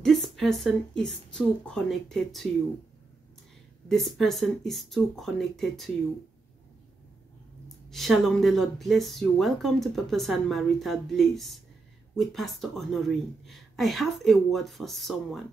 This person is too connected to you. This person is too connected to you. Shalom, the Lord bless you. Welcome to Purpose and Marital Bliss with Pastor Honorine. I have a word for someone.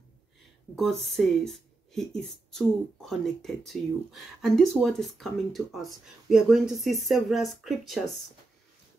God says he is too connected to you. And this word is coming to us. We are going to see several scriptures.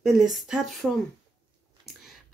But let's start from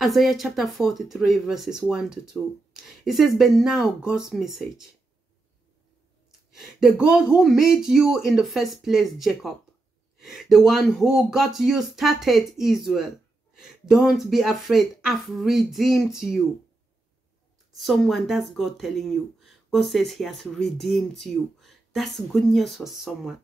Isaiah chapter 43, verses 1 to 2. It says, But now God's message. The God who made you in the first place, Jacob. The one who got you started, Israel. Don't be afraid. I've redeemed you. Someone, that's God telling you. God says he has redeemed you. That's good news for someone.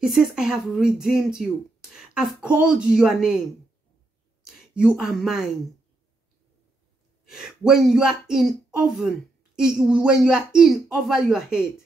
He says, I have redeemed you. I've called your name. You are mine. When you are in oven, when you are in over your head,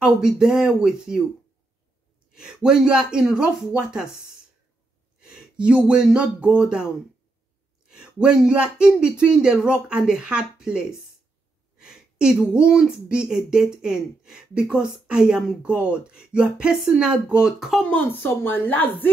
I'll be there with you. When you are in rough waters, you will not go down. When you are in between the rock and the hard place, it won't be a dead end because I am God, your personal God. Come on, someone. Did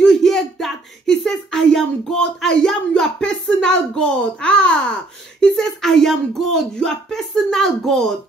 you hear that? He says, I am God. I am your personal God. Ah, he says, I am God, your personal God.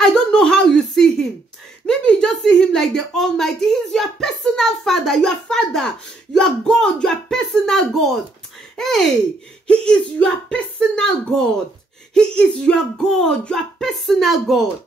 I don't know how you see him. Maybe you just see him like the Almighty. He's your personal father, your father, your God, your personal God. Hey, he is your personal God. He is your God, your personal God.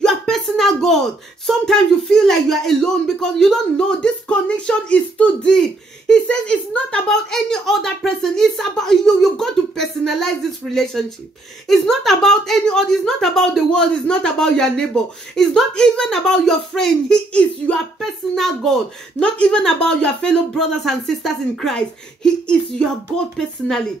Your personal God. Sometimes you feel like you are alone because you don't know this connection is too deep. He says it's not about any other person. It's about you. You've got to personalize this relationship. It's not about any other. It's not about the world. It's not about your neighbor. It's not even about your friend. He is your personal God. Not even about your fellow brothers and sisters in Christ. He is your God personally.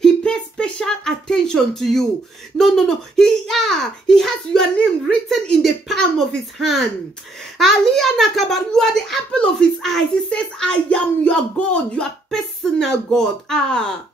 He pays special attention to you. No, no, no. He, yeah, he has your name written in the palm of his hand. You are the apple of his eyes. He says, I am your God, your personal God. Ah,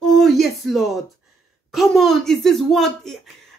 oh yes, Lord. Come on, is this word?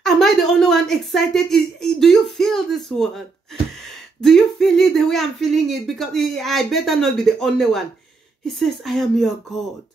Am I the only one excited? Do you feel this word? Do you feel it the way I'm feeling it? Because I better not be the only one. He says, I am your God,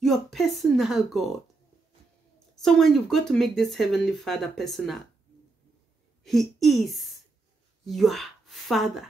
your personal God. Someone, you've got to make this Heavenly Father personal. He is your Father,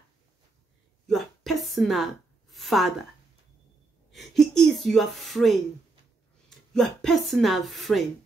your personal Father. He is your friend, your personal friend.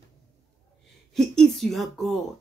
He is your God,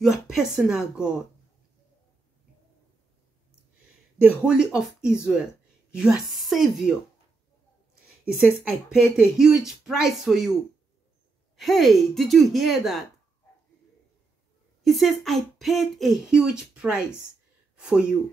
your personal God. The Holy of Israel, your Savior. He says, I paid a huge price for you. Hey, did you hear that? He says, I paid a huge price for you.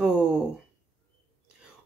Oh,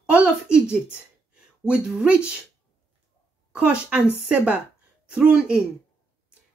all of Egypt with rich Cush and Seba thrown in.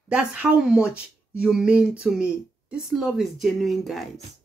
That's how much you mean to me. This love is genuine, guys.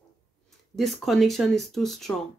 This connection is too strong.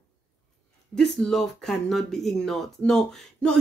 This love cannot be ignored. No, no,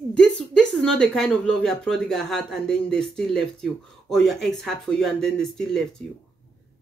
this this is not the kind of love your prodigal had and then they still left you. Or your ex had for you and then they still left you.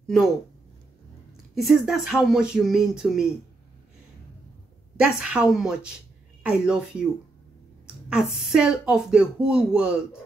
No. He says, that's how much you mean to me. That's how much I love you. I sell off the whole world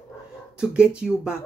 to get you back.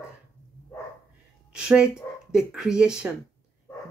Trade the creation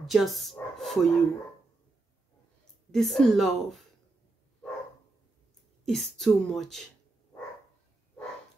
just for you. This love is too much.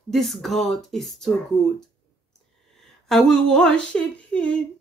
This God is too good. I will worship him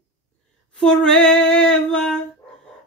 forever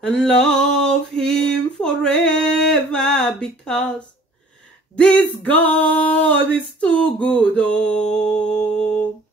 and love him forever because this God is too good. Oh,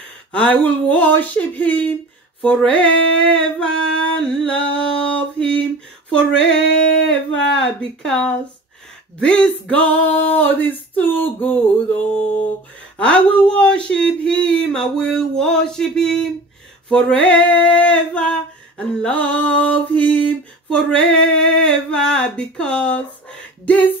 I will worship him forever and love him forever because this God is too good. Oh, I will worship him. I will worship him forever and love him forever because this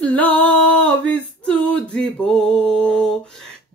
love is too deep. Oh,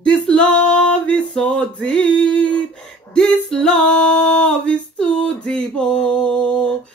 this love is so deep. This love is too deep. Oh,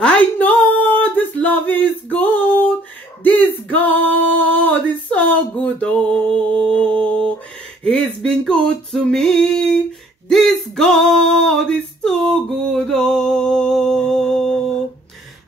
I know this love is good. This God is so good. Oh, He's been good to me. This God is too good. Oh,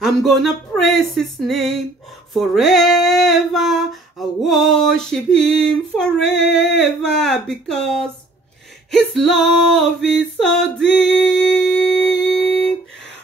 I'm gonna praise His name forever. I worship Him forever because His love is so deep.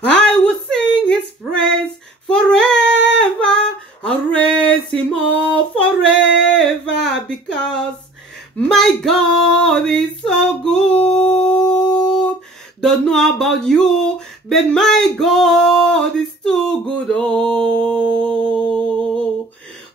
I will sing His praise forever. I'll raise Him all forever because my God is so good. Don't know about you, but my God is too good. Oh,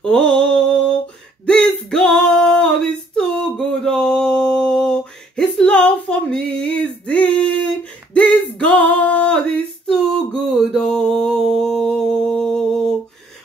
oh, this God is too good. Oh, His love for me is deep. This God is too good. Oh,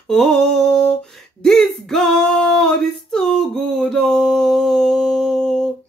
oh, this God is too good. Oh.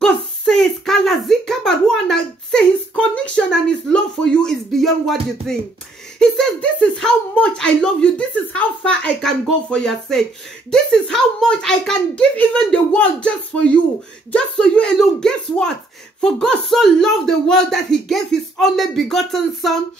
God says, Kalazika Baruana, say his connection and his love for you is beyond what you think. He says, this is how much I love you. This is how far I can go for your sake. This is how much I can give even the world just for you. Just for you alone. Guess what? For God so loved the world that he gave his only begotten son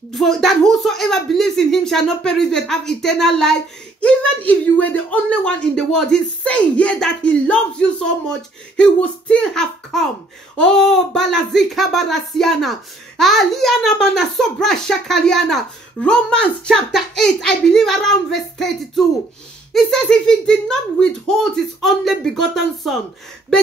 for that whosoever believes in him shall not perish but have eternal life. Even if you were the only one in the world, he's saying here that he loves you so much, he will still have come. Oh, Balazika Barasiana. Aliana Manasobra Shakaliana. Romans chapter 8, I believe around verse 32. He says, if he did not withhold his only begotten son, but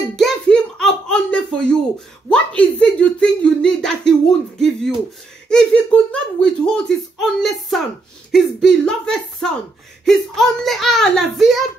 gave him up only for you, what is it you think you need that he won't give you? If he could not withhold his only son, his beloved son, his only ah, Alazia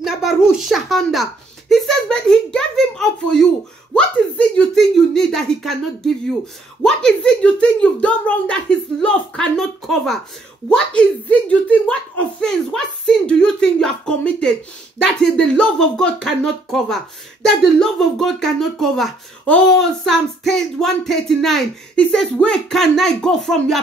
Nabaru Shahanda, he says, but he gave him up for you. What is it you think you need that he cannot give you? What is it you think you've done wrong that his love cannot cover? What is it you think, what offense, what sin do you think you have committed that the love of God cannot cover? That the love of God cannot cover. Oh, Psalms 10, 139, he says, where can I go from your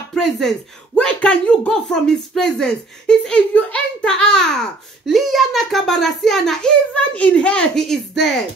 presence? Where can you go from his presence? He says, if you enter, ah, Liana Kabarasiana, even in hell he is there.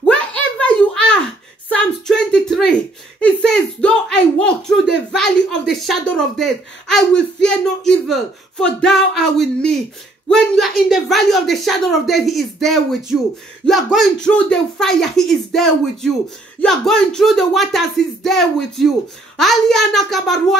Wherever you are, Psalms 23, it says, Though I walk through the valley of the shadow of death, I will fear no evil, for thou art with me. When you are in the valley of the shadow of death, He is there with you. You are going through the fire, He is there with you. You are going through the waters, He's there with you. He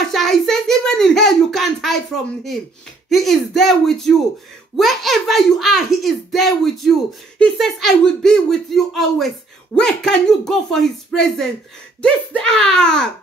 says, even in hell, you can't hide from Him. He is there with you. Wherever you are, He is there with you. He says, I will be with you always. Where can you go for his presence? This, ah,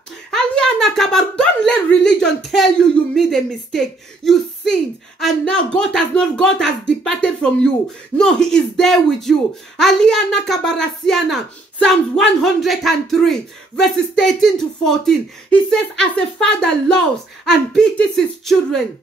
Kabar, don't let religion tell you you made a mistake. You sinned and now God has not, God has departed from you. No, he is there with you. Aliana Kabarasiana, Psalms 103, verses 13 to 14. He says, as a father loves and pities his children,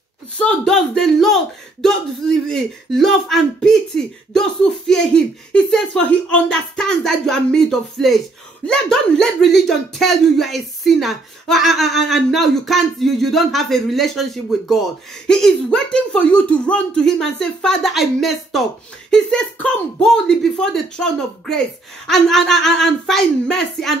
so does the Lord does eh, love and pity those who fear him. He says, for he understands that you are made of flesh. Let don't let religion tell you you are a sinner and, and now you can't you, you don't have a relationship with God. He is waiting for you to run to him and say, Father, I messed up. He says, Come boldly before the throne of grace and, and, and, and find mercy and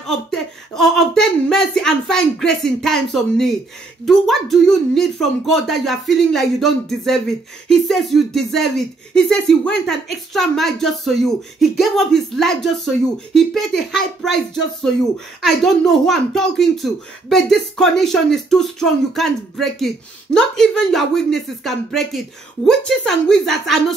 obtain or obtain mercy and find grace in times of need. Do what do you need from God that you are feeling like you don't deserve it? He says you deserve it. He says he went an extra mile just for you. He gave up his life just for you. He paid a high price just for you. I don't know who I'm talking to, but this connection is too strong. You can't break it. Not even your weaknesses can break it. Witches and wizards are not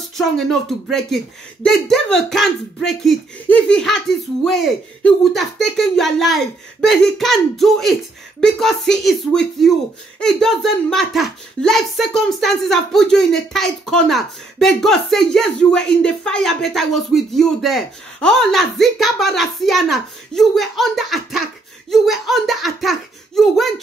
strong enough to break it. The devil can't break it. If he had his way, he would have taken your life, but he can't do it because he is with you. It doesn't matter. Life circumstances have put you in a tight corner, but God said, Yes, you were in the fire, but I was with you there. Oh, Lazika Barasiana, you were under attack. You were under attack. You went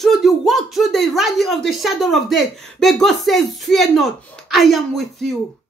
through, you walked through the valley of the shadow of death. But God says, Fear not, I am with you.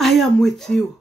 I am with you.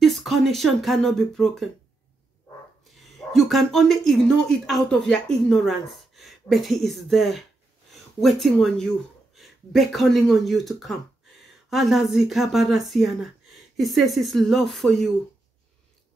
This connection cannot be broken. You can only ignore it out of your ignorance, but He is there, waiting on you, beckoning on you to come. He says His love for you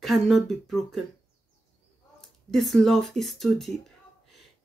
cannot be broken. This love is too deep.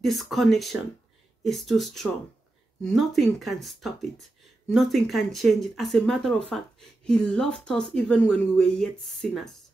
This connection is too strong. Nothing can stop it. Nothing can change it. As a matter of fact, he loved us even when we were yet sinners.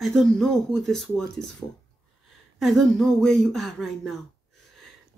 I don't know who this word is for. I don't know where you are right now.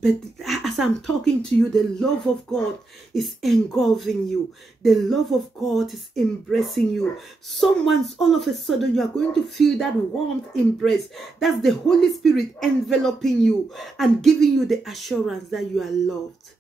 But as I'm talking to you, the love of God is engulfing you. The love of God is embracing you. Someone's all of a sudden you are going to feel that warmth embrace. That's the Holy Spirit enveloping you and giving you the assurance that you are loved.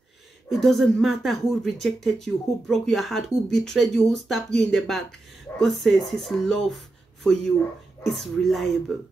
It doesn't matter who rejected you, who broke your heart, who betrayed you, who stabbed you in the back. God says his love for you is reliable.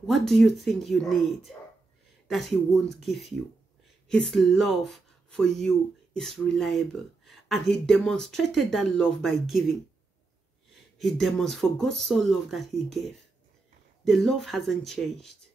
What do you think you need that he won't give you? His love for you is reliable. And he demonstrated that love by giving. He demonstrated, for God so loved that he gave. The love hasn't changed.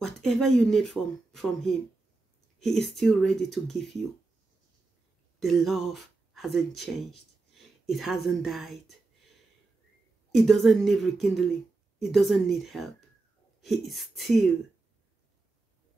Whatever you need from, from him, he is still ready to give you. The love hasn't changed. It hasn't died. It doesn't need rekindling. It doesn't need help. He is still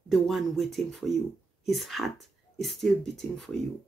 the one waiting for you. His heart is still beating for you.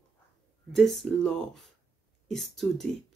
This love is too deep.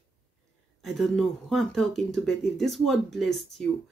I don't know who I'm talking to, but if this word blessed you,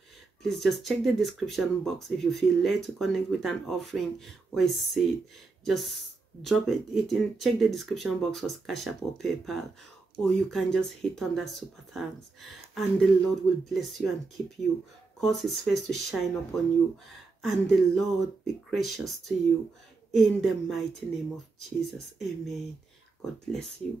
please just check the description box if you feel led to connect with an offering or a seed just drop it, it in check the description box for cash app or paypal or you can just hit on that super thanks and the lord will bless you and keep you cause his face to shine upon you and the lord be gracious to you. In the mighty name of jesus. Amen. God bless you.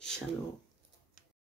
Shalom